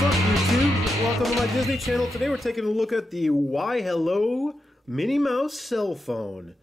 welcome to my Disney Channel. Today we're taking a look at the Why Hello Minnie Mouse cell phone.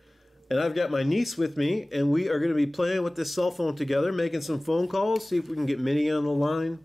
And I've got my niece with me, and we are going to be playing with this cell phone together, making some phone calls, see if we can get Minnie on the line.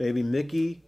Maybe Mickey,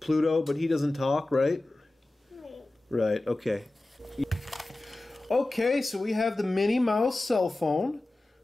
Pluto, but he doesn't talk, right? Right, okay. Okay, so we have the Minnie Mouse cell phone.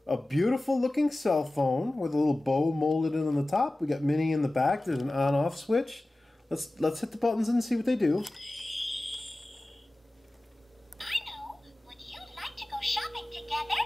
A beautiful looking cell phone with a little bow molded in on the top. We got Minnie in the back. There's an on-off switch. Let's let's hit the buttons and see what they do. I know. Would you like to go shopping together?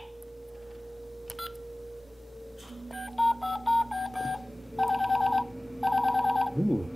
Ooh,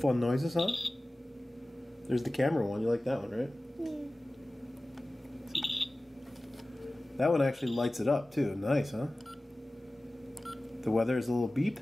fun noises, huh? There's the camera one. You like that one, right? That one actually lights it up too. Nice, huh? The weather is a little beep.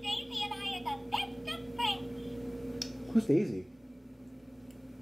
Daisy and I are the best of friends. Who's Daisy?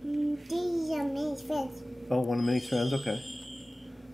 These are my friends. Oh, one of Minnie's friends. Okay.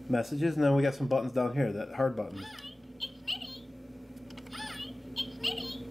Messages, and then we got some buttons down here. That hard button. Hi, it's Minnie. Hi, it's Minnie.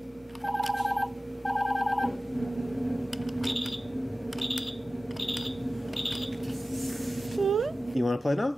You want to play now?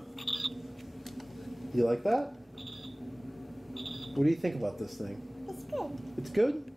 You like that? What do you think about this thing? It's good. It's good?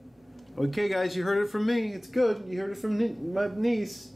Okay, guys, you heard it from me. It's good. You heard it from ni- my niece.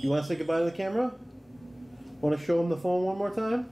You want to say goodbye to the camera? Want to show them the phone one more time?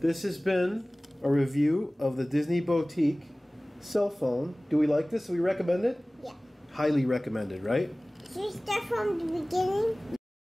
This has been a review of the Disney Boutique cell phone. Do we like this? Do we recommend it? Yeah. Highly recommended, right? Should we start from the beginning?